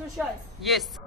Включай. Есть.